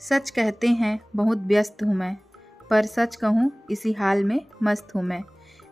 सच कहते हैं, बहुत व्यस्त हूँ मैं। पर सच कहूँ, इसी हाल में मस्त हूँ मैं।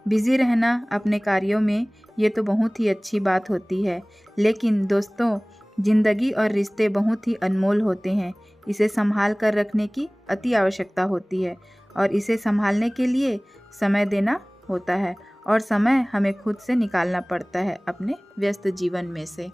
बिज़ी रहना अपने कार्यों में, ये तो बहुत ही अच्छी बात होती है। लेकिन दोस्तों, ज़िंदगी और रिश्ते बहुत ही अनमोल होते हैं। इसे संभाल कर रखने की अति आवश्यकता होती है और इसे संभालने के लिए समय देना होता है और समय हमें खुद से निकालना पड़ता है अपने व्यस्त जीवन में से।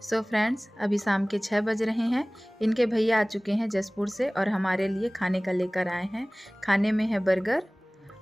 सो so फ्रेंड्स अभी शाम के छः बज रहे हैं। इनके भैया आ चुके हैं जसपुर से और हमारे लिए खाने का लेकर आए हैं। खाने में है बर्गर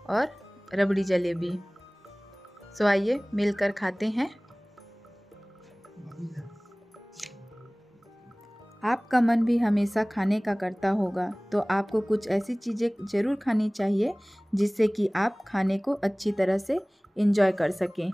और रबड़ी जलेबी। सो so आइए, मिलकर खाते हैं। आपका मन भी हमेशा खाने का करता होगा तो आपको कुछ ऐसी चीज़ें ज़रूर खानी चाहिए जिससे कि आप खाने को अच्छी तरह से इन्जॉय कर सकें।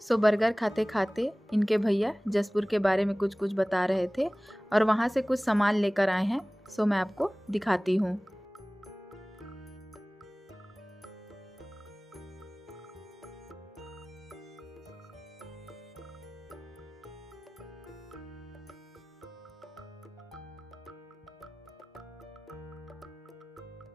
सो बर्गर खाते खाते इनके भैया जसपुर के बारे में कुछ कुछ बता रहे थे और वहाँ से कुछ सामान लेकर आए हैं, सो मैं आपको दिखाती हूँ।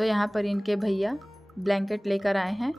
सो यहाँ पर इनके भैया ब्लैंकेट लेकर आए हैं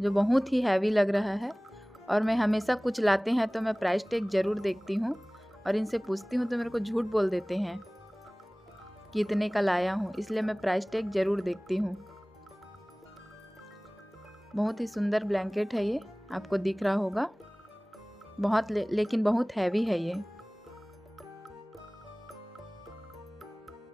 जो बहुत ही हैवी लग रहा है। और मैं हमेशा कुछ लाते हैं तो मैं प्राइस टैग ज़रूर देखती हूँ और इनसे पूछती हूँ तो मेरे को झूठ बोल देते हैं कि इतने का लाया हूँ इसलिए मैं प्राइस टैग ज़रूर देखती हूँ। बहुत ही सुंदर ब्लैंकेट है ये आपको दिख रहा होगा। बहुत ले, लेकिन बहुत हैवी है ये।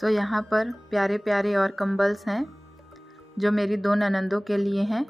सो so, यहाँ पर प्यारे प्यारे और कंबल्स हैं जो मेरी दो ननंदों के लिए हैं।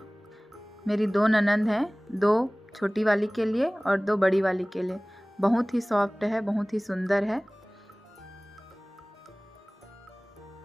मेरी दो ननंद हैं दो छोटी वाली के लिए और दो बड़ी वाली के लिए। बहुत ही सॉफ्ट है बहुत ही सुंदर है।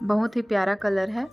बहुत ही प्यारा कलर है।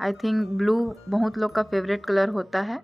आई थिंक ब्लू बहुत लोग का फेवरेट कलर होता है।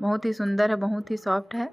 बहुत ही सुंदर है बहुत ही सॉफ्ट है।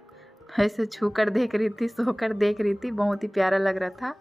ऐसे छू कर देख रही थी सो कर देख रही थी बहुत ही प्यारा लग रहा था।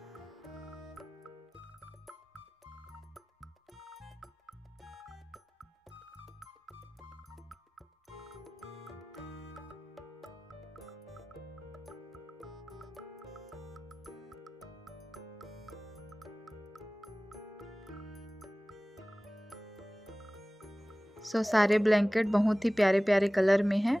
सो सारे ब्लैंकेट बहुत ही प्यारे प्यारे कलर में हैं।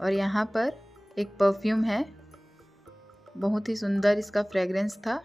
और यहाँ पर एक परफ्यूम है। बहुत ही सुंदर इसका फ्रेगरेंस था।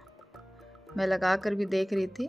मैं लगा कर भी देख रही थी।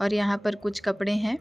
और यहाँ पर कुछ कपड़े हैं।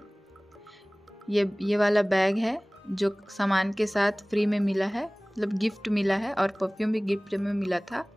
ये ये वाला बैग है, जो सामान के साथ फ्री में मिला है। मतलब गिफ्ट मिला है और परफ्यूम भी गिफ्ट में मिला था।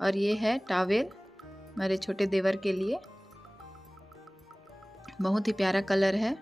और ये है टावेल मेरे छोटे देवर के लिए। बहुत ही प्यारा कलर है।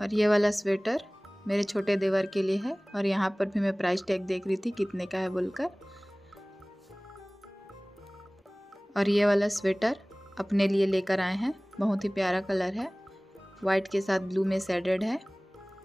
और ये वाला स्वेटर मेरे छोटे देवर के लिए है और यहाँ पर भी मैं प्राइस टैग देख रही थी कितने का है बोलकर। और ये वाला स्वेटर अपने लिए लेकर आए हैं। बहुत ही प्यारा कलर है। वाइट के साथ ब्लू में सेडेड है।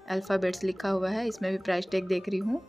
अल्फ़ाबेट्स लिखा हुआ है। इसमें भी प्राइस टैग देख रही हूँ।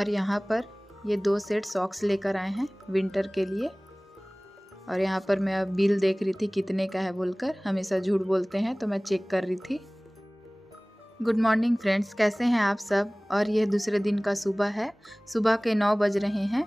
और यहाँ पर ये दो सेट सॉक्स लेकर आए हैं विंटर के लिए। और यहाँ पर मैं अब बिल देख रही थी कितने का है बोलकर। हमेशा झूठ बोलते हैं तो मैं चेक कर रही थी। गुड मॉर्निंग फ्रेंड्स कैसे हैं आप सब? और ये दूसरे दिन का सुबह है। सुबह के नौ बज रहे हैं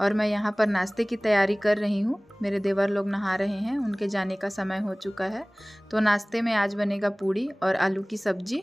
और मैं यहाँ पर नाश्ते की तैयारी कर रही हूँ। मेरे देवर लोग नहा रहे हैं, उनके जाने का समय हो चुका है। तो नाश्ते में आज बनेगा पूड़ी और आलू की सब्ज़ी।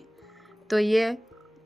तो ये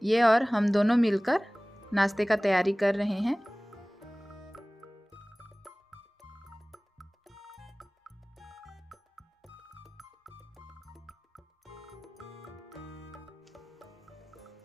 ये और हम दोनों मिलकर नाश्ते का तैयारी कर रहे हैं।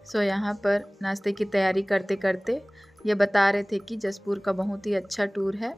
सो so, यहाँ पर नाश्ते की तैयारी करते करते ये बता रहे थे कि जसपुर का बहुत ही अच्छा टूर है।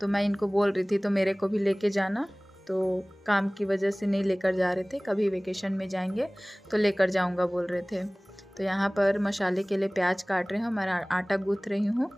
तो मैं इनको बोल रही थी तो मेरे को भी लेके जाना। तो काम की वजह से नहीं लेकर जा रहे थे कभी वेकेशन में जाएँगे तो लेकर जाऊँगा बोल रहे थे। तो यहाँ पर मसाले के लिए प्याज काट रहे हैं मैं आटा गूँथ रही हूँ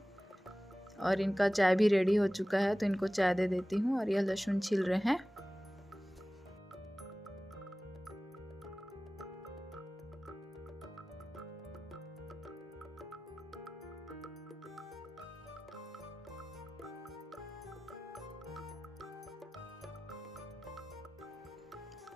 और इनका चाय भी रेडी हो चुका है तो इनको चाय दे देती हूँ और यह लहसुन छिल रहे हैं।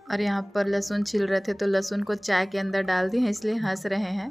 और यहाँ पर लहसुन छिल रहे थे तो लहसुन को चाय के अंदर डाल दिए, इसलिए हंस रहे हैं।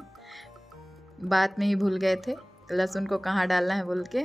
बात में ही भूल गए थे लहसुन को कहाँ डालना है बोल के।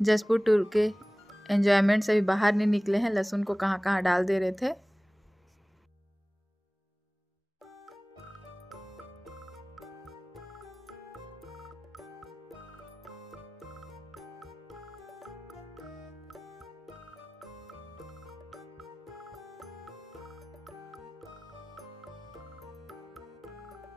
जसपुर टूर के एन्जॉयमेंट से भी बाहर नहीं निकले हैं, लहसुन को कहाँ कहाँ डाल दे रहे थे।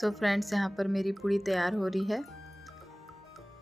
सो so फ्रेंड्स, यहाँ पर मेरी पूड़ी तैयार हो रही है।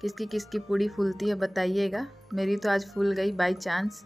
किसकी किसकी पूड़ी फूलती है बताइएगा। मेरी तो आज फूल गई बाई चांस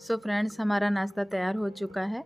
सो फ्रेंड्स, हमारा नाश्ता तैयार हो चुका है।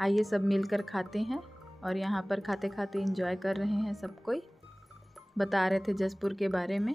आइए सब मिलकर खाते हैं और यहाँ पर खाते खाते इंजॉय कर रहे हैं सब कोई। बता रहे थे जसपुर के बारे में।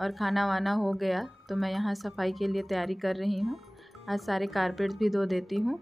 और खाना वाना हो गया तो मैं यहाँ सफ़ाई के लिए तैयारी कर रही हूँ। आज सारे कारपेट्स भी धो देती हूँ।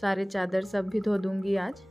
सारे चादर सब भी धो दूँगी आज।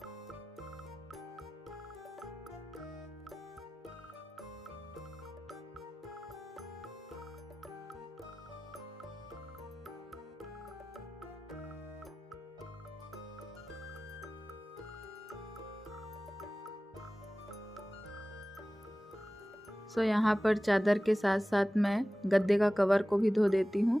सो so, यहाँ पर चादर के साथ साथ मैं गद्दे का कवर को भी धो देती हूँ।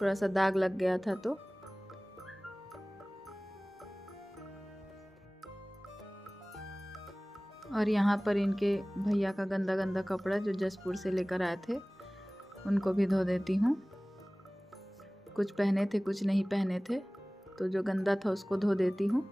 थोड़ा सा दाग लग गया था तो। और यहाँ पर इनके भैया का गंदा गंदा कपड़ा जो जसपुर से लेकर आए थे उनको भी धो देती हूँ। कुछ पहने थे कुछ नहीं पहने थे तो जो गंदा था उसको धो देती हूँ।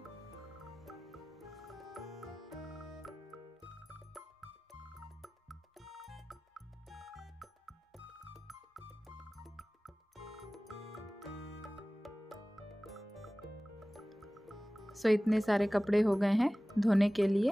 सो इतने सारे कपड़े हो गए हैं धोने के लिए।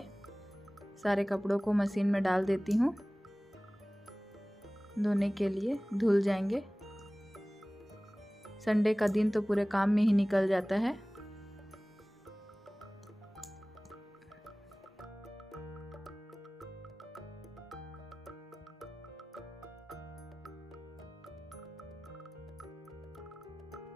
सारे कपड़ों को मशीन में डाल देती हूँ। धोने के लिए धुल जाएँगे। संडे का दिन तो पूरे काम में ही निकल जाता है।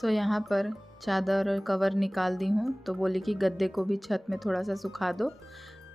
सो so, यहाँ पर चादर और कवर निकाल दी हूँ। तो बोली कि गद्दे को भी छत में थोड़ा सा सुखा दो।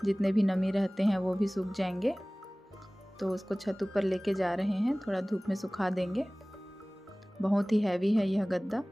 जितने भी नमी रहते हैं वो भी सूख जाएँगे। तो उसको छत ऊपर लेके जा रहे हैं। थोड़ा धूप में सुखा देंगे। बहुत ही हैवी है यह गद्दा।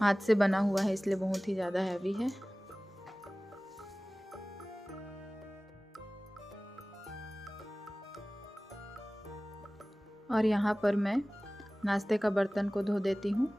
हाथ से बना हुआ है इसलिए बहुत ही ज़्यादा हैवी है। और यहाँ पर मैं नाश्ते का बर्तन को धो देती हूँ।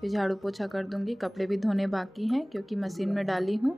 फिर झाड़ू पोछा कर दूँगी, कपड़े भी धोने बाकी हैं क्योंकि मशीन में डाली हूँ।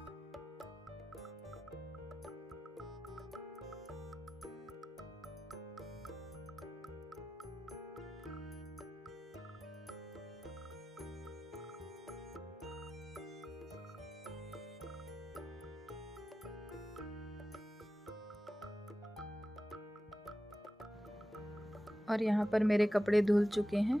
और यहाँ पर मेरे कपड़े धुल चुके हैं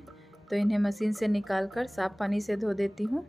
तो इन्हें मशीन से निकाल कर साफ़ पानी से धो देती हूँ।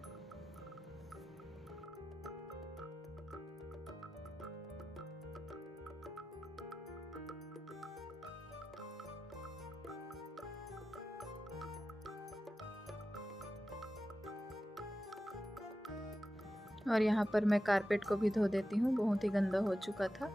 और यहाँ पर मैं कारपेट को भी धो देती हूँ, बहुत ही गंदा हो चुका था।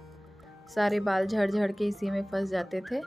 सारे बाल झड़ झड़ के इसी में फंस जाते थे।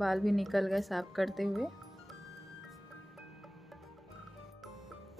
बाल भी निकल गए साफ़ करते हुए।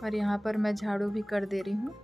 और यहाँ पर मैं झाड़ू भी कर दे रही हूँ।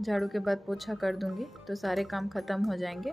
झाड़ू के बाद पोछा कर दूँगी तो सारे काम ख़त्म हो जाएँगे।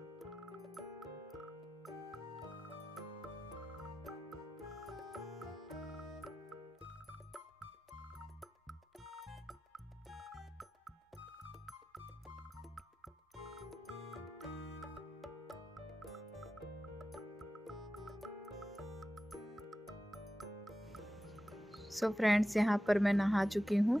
सो फ्रेंड्स यहाँ पर मैं नहा चुकी हूँ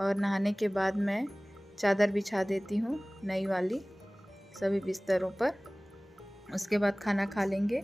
और नहाने के बाद मैं चादर बिछा देती हूँ नई वाली सभी बिस्तरों पर। उसके बाद खाना खा लेंगे।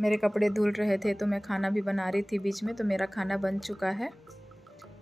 मेरे कपड़े धुल रहे थे तो मैं खाना भी बना रही थी बीच में तो मेरा खाना बन चुका है।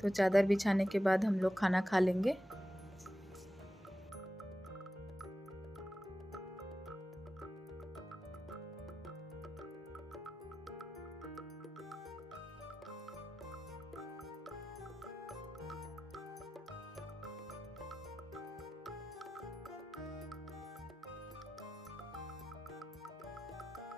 तो चादर बिछाने के बाद हम लोग खाना खा लेंगे।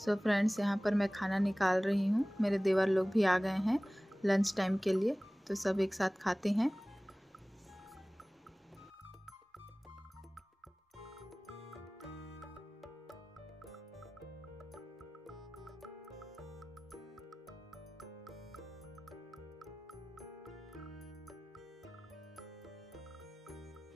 सो फ्रेंड्स यहाँ पर मैं खाना निकाल रही हूँ। मेरे देवर लोग भी आ गए हैं लंच टाइम के लिए तो सब एक साथ खाते हैं।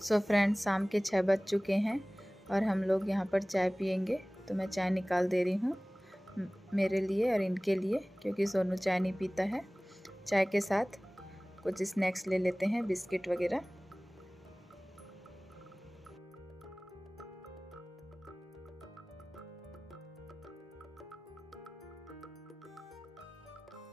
सो so फ्रेंड्स शाम के छः बज चुके हैं और हम लोग यहाँ पर चाय पियेंगे। तो मैं चाय निकाल दे रही हूँ मेरे लिए और इनके लिए क्योंकि सोनू चाय नहीं पीता है। चाय के साथ कुछ स्नैक्स ले लेते हैं बिस्किट वगैरह।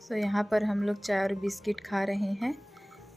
सो so, यहाँ पर हम लोग चाय और बिस्किट खा रहे हैं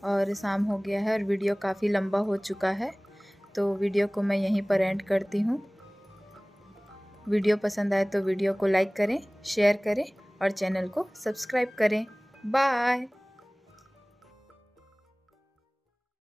और शाम हो गया है और वीडियो काफ़ी लंबा हो चुका है। तो वीडियो को मैं यहीं पर एंड करती हूँ। वीडियो पसंद आए तो वीडियो को लाइक करें शेयर करें और चैनल को सब्सक्राइब करें। बाय